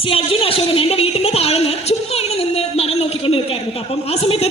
ശ്രീ അർജുൻ അശോകൻ എന്റെ വീട്ടിന്റെ താഴ്ന്ന് ചുമ്മാ ഇങ്ങനെ നിന്ന് മരം നോക്കിക്കൊണ്ട് നിൽക്കായിരുന്നു അപ്പം ആ സമയത്ത്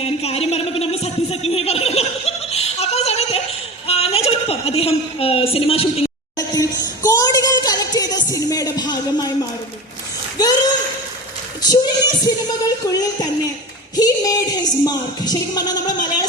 ഞാൻ കാര്യം പറഞ്ഞപ്പോൾ നമ്മൾ സത്യസത്യമായി പറഞ്ഞു അപ്പൊ ആ സമയത്ത് ഞാൻ ചോദിച്ചപ്പോൾ അദ്ദേഹം സിനിമ ഷൂട്ടിംഗ്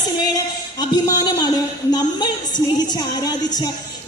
സിനിമയുടെ അഭിമാനമാണ് നമ്മൾ സ്നേഹിച്ച് ആരാധിച്ച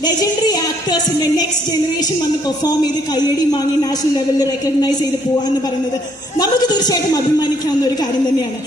ലെജൻഡറി ആക്ടേഴ്സിന്റെ നെക്സ്റ്റ് ജനറേഷൻ വന്ന് പെർഫോം ചെയ്ത് കയ്യടി വാങ്ങി നാഷണൽ ലെവലിൽ റെക്കഗ്നൈസ് ചെയ്ത് പോവാന്ന് പറയുന്നത് നമുക്ക് തീർച്ചയായിട്ടും അഭിമാനിക്കാവുന്ന ഒരു കാര്യം തന്നെയാണ്.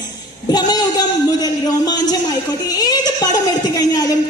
ഭ്രമയുഗം മുതൽ രോമാഞ്ചമായിക്കോട്ടെ ഏത് പടം എടുത്തു കഴിഞ്ഞാലും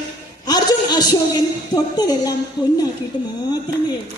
അർജുൻ അശോകൻ തൊട്ടതെല്ലാം പൊന്നാക്കിയിട്ട് മാത്രമേ ഉള്ളൂ.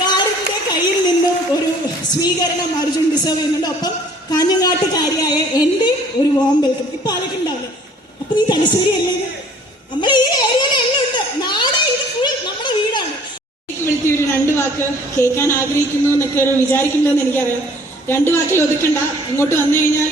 കാറിന്റെ കയ്യിൽ നിന്നും ഒരു സ്വീകരണം അർജുൻ ഡിസേർവ് ചെയ്യുന്നുണ്ട്. ഒപ്പം കാഞ്ഞങ്ങാട്ടുകാരിയായ എന്റെ ഒരു വോം വെൽക്കം ഇപ്പൊ ഉണ്ടാവില്ല അപ്പൊ നീ തലശ്ശേരി അല്ലേ നമ്മളെ ഈ ഇത് ഫുൾ നമ്മുടെ വീടാണ്. ഒരു രണ്ട് വാക്ക് കേൾക്കാൻ ആഗ്രഹിക്കുന്നു എന്നൊക്കെ ഒരു വിചാരിക്കുന്നുണ്ടെന്ന് എനിക്കറിയാം. രണ്ട് വാക്കിൽ ഒതുക്കണ്ട. ഇങ്ങോട്ട് വന്നു കഴിഞ്ഞാൽ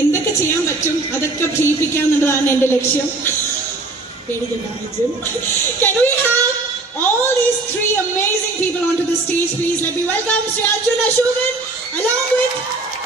എന്തൊക്കെ ചെയ്യാൻ പറ്റും അതൊക്കെ ചെയ്യിപ്പിക്കാന്നുള്ളതാണ് എന്റെ ലക്ഷ്യം. പേടിക്കണ്ട Arjun Can we have all these three amazing people onto the stage, please? Let me welcome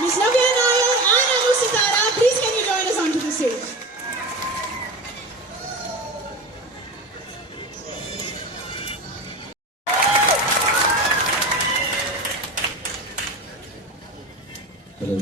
Miss Nogenaya, Ana Musitara, please can you join us onto the stage?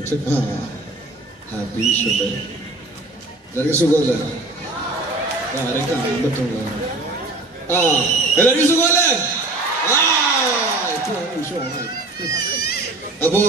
Check happy should జరిగే സുഖമല്ല ആരെങ്കിലും ആ എല്ലാവർക്കും സുഖമല്ലേ ആ അപ്പോ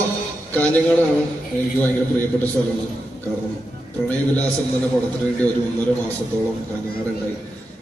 കാഞ്ഞങ്ങാടാണ് എനിക്ക് ഭയങ്കര പ്രിയപ്പെട്ട സ്ഥലമാണ്. കാരണം പ്രണയവിലാസം തന്നെ പടത്തിന് വേണ്ടി ഒരു ഒന്നര മാസത്തോളം കാഞ്ഞങ്ങാട് ഉണ്ടായി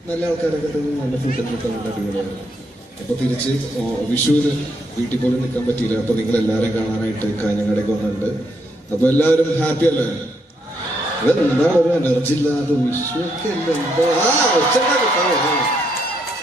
നല്ല ആൾക്കാരൊക്കെ തന്നെ നല്ല ഫുഡ് കിട്ടാൻ അടിപൊളിയാണ്. അപ്പൊ തിരിച്ച് വിഷുവിന് വീട്ടിൽ പോലും നിൽക്കാൻ പറ്റിയില്ല. അപ്പൊ നിങ്ങൾ എല്ലാവരെയും കാണാനായിട്ട് കാഞ്ഞങ്ങാടേക്ക് വന്നിട്ടുണ്ട്. അപ്പൊ എല്ലാവരും ഹാപ്പി അല്ലേ? എന്താ ഒരു എനർജി ഇല്ലാതെ വിഷു ഒക്കെ അല്ലേ? എന്താ? ആ, ഒച്ചയുണ്ടാക്കി, ആ, ആ.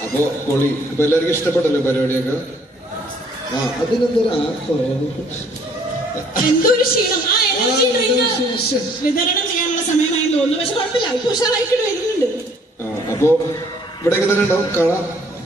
അപ്പൊ പൊളി ഇപ്പൊ എല്ലാവർക്കും ഇഷ്ടപ്പെട്ടല്ലോ പരിപാടിയൊക്കെ? ആ അതിനെന്തൊരു ആ കുറവ് എന്തോ ഒരു ക്ഷീണം ആ എനർജി ഡ്രിങ്ക്. വിതരണം ചെയ്യാനുള്ള സമയമായി തോന്നുന്നു. പക്ഷെ കുഴപ്പമില്ല. ഇപ്പൊ ഉഷാറായിട്ട് വരുന്നുണ്ട്. ആ, അപ്പോ ഇവിടെയൊക്കെ തന്നെ ഉണ്ടാവും. കാണാം.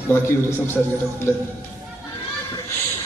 ബാക്കി ഒരു സംസാരിക്കട്ടെ. അല്ലേ?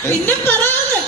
പിന്നെ പറയാന്ന്.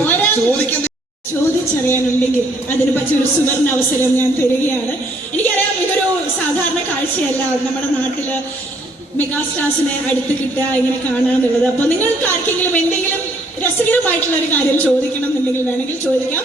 ഓരോ ചോദിക്കുന്ന ചോദിച്ചറിയാനുണ്ടെങ്കിൽ അതിനെ പറ്റി ഒരു സുവർണ അവസരം ഞാൻ തരികയാണ്. എനിക്കറിയാം ഇതൊരു സാധാരണ കാഴ്ചയല്ല. നമ്മുടെ നാട്ടിൽ മെഗാസ്റ്റാർസിനെ അടുത്ത് കിട്ടുക ഇങ്ങനെ കാണാന്നുള്ളത് അപ്പൊ നിങ്ങൾക്ക് ആർക്കെങ്കിലും എന്തെങ്കിലും രസകരമായിട്ടുള്ള ഒരു കാര്യം ചോദിക്കണം എന്നുണ്ടെങ്കിൽ വേണമെങ്കിൽ ചോദിക്കാം.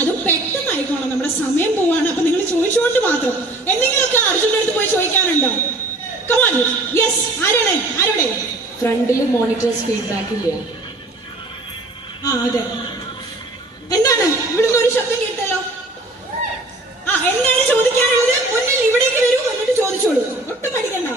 അതും പെട്ടെന്നായിക്കോണം നമ്മുടെ സമയം പോവാണ്. അപ്പൊ നിങ്ങൾ ചോദിച്ചുകൊണ്ട് മാത്രം എന്തെങ്കിലുമൊക്കെ അർജുന്റെ അടുത്ത് പോയി ചോദിക്കാനുണ്ടോ? കമാൻ യെസ് ആരാണ്? ആരുടെ? ഫ്രണ്ടിൽ മോണിറ്റേഴ്സ് ഫീഡ്ബാക്ക് ഇല്ല? ആ അതെ. എന്താണ്? ഇവിടുന്ന് ഒരു ശബ്ദം കേട്ടല്ലോ. ആ എന്താണ് ചോദിക്കാനുള്ളത് മുന്നിൽ ഇവിടേക്ക് വരൂ എന്നിട്ട് ചോദിച്ചോളൂ ഒട്ടും പഠിക്കണ്ട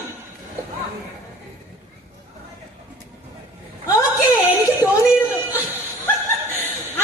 ഓക്കെ എനിക്ക് തോന്നിയിരുന്നു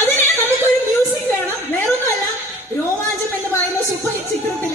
അതിന് നമുക്കൊരു മ്യൂസിക് വേണം വേറൊന്നുമല്ല രോമാഞ്ചം ഹിറ്റ് ചിത്രത്തിൽ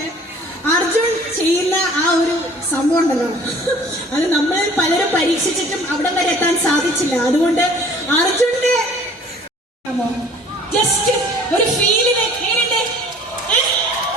അർജുൻ ചെയ്യുന്ന ആ ഒരു സംഭവം ഉണ്ടല്ലോ അത് നമ്മൾ പലരും പരീക്ഷിച്ചിട്ടും അവിടം വരെ എത്താൻ സാധിച്ചില്ല. അതുകൊണ്ട് അർജുന്റെ ജസ്റ്റ് ഒരു ഫീലിന്?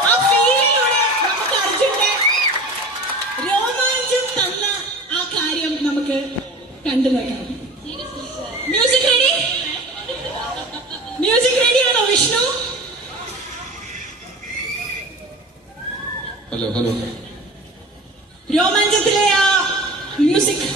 ആ ഫീലിലൂടെ നമുക്ക് അർജുന്റെ രോമാഞ്ചം തന്ന ആ കാര്യം നമുക്ക് കണ്ടു നോക്കാം. മ്യൂസിക് റെഡി മ്യൂസിക് റെഡിയാണോ വിഷ്ണു? ഹലോ ഹലോ രോമാഞ്ചത്തിലെ ആ മ്യൂസിക്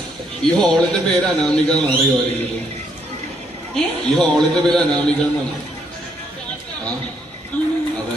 ഈ ഹോളിന്റെ പേര് അനാമിക എന്നറിയോ ആരെങ്കിലും ഈ ഹോളിന്റെ പേര് അനാമിക എന്നാണ്. ആ അതെ.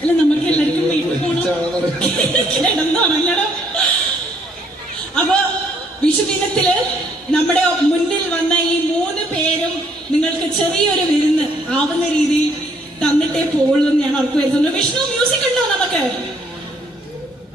അല്ല നമുക്ക് എല്ലാവർക്കും വീട്ടിൽ പോകണം അപ്പൊ വിഷുദിനത്തിൽ നമ്മുടെ മുന്നിൽ വന്ന ഈ മൂന്ന് പേരും നിങ്ങൾക്ക് ചെറിയൊരു വിരുന്ന് ആവുന്ന രീതിയിൽ തന്നിട്ടേ പോകുള്ളൂ ഞാൻ ഉറപ്പ് വരുത്തുന്നു. വിഷ്ണു മ്യൂസിക് ഉണ്ടോ നമുക്ക്?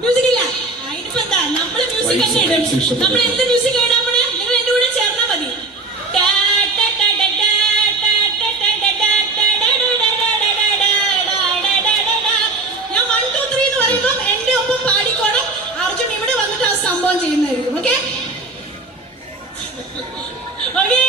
മ്യൂസിക് ഇല്ല അതിനിപ്പോ എന്താ നമ്മൾ മ്യൂസിക് തന്നെ ഇടും നമ്മൾ എന്ത് മ്യൂസിക് ഇടാൻ പോണേ നിങ്ങൾ എന്റെ കൂടെ ചേർന്നാ മതി ഞാൻ ചെയ്യുന്നതായിരിക്കും okay okay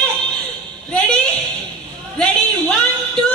ready ready one two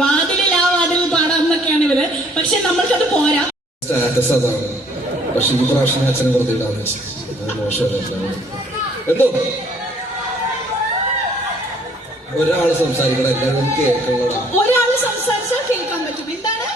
വാതിലിൽ ആ വാതിൽ പാടാമെന്നൊക്കെയാണ് ഇവർ. പക്ഷെ അത് പോരാ. സ്റ്റാറ്റസ് അതാണ്. പക്ഷെ ഈ പ്രാവശ്യം അച്ഛനെ വെറുതെ എന്തോ? ഒരാൾ സംസാരിക്കണം. എല്ലാവരും കേൾക്കണം ഒരാൾ സംസാരിച്ചാൽ കേൾക്കാൻ പറ്റും. എന്താണ്?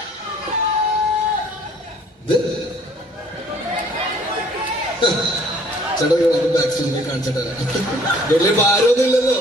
ഇത്? ചേട്ടൻ ബാക്ക് സ്റ്റേജിൽ കാണിച്ചിട്ടല്ല? വലിയ ഭാരമൊന്നുമില്ലല്ലോ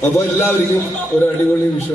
ഇല്ലല്ലോ അപ്പൊ എല്ലാവർക്കും ഒരു അടിപൊളി വിഷു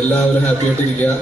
എല്ലാവരും ഹാപ്പി ആയിട്ടിരിക്കുക.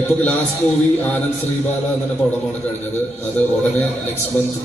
ഇപ്പൊ ലാസ്റ്റ് മൂവി ആനന്ദ് ശ്രീബാല എന്ന പടമാണ് കഴിഞ്ഞത്. അത് ഉടനെ നെക്സ്റ്റ് മന്ത്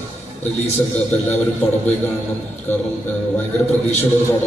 റിലീസ് ഉണ്ട്. അപ്പൊ എല്ലാവരും പടം പോയി കാണണം. കാരണം ഭയങ്കര പ്രതീക്ഷയുള്ള ഒരു പടം.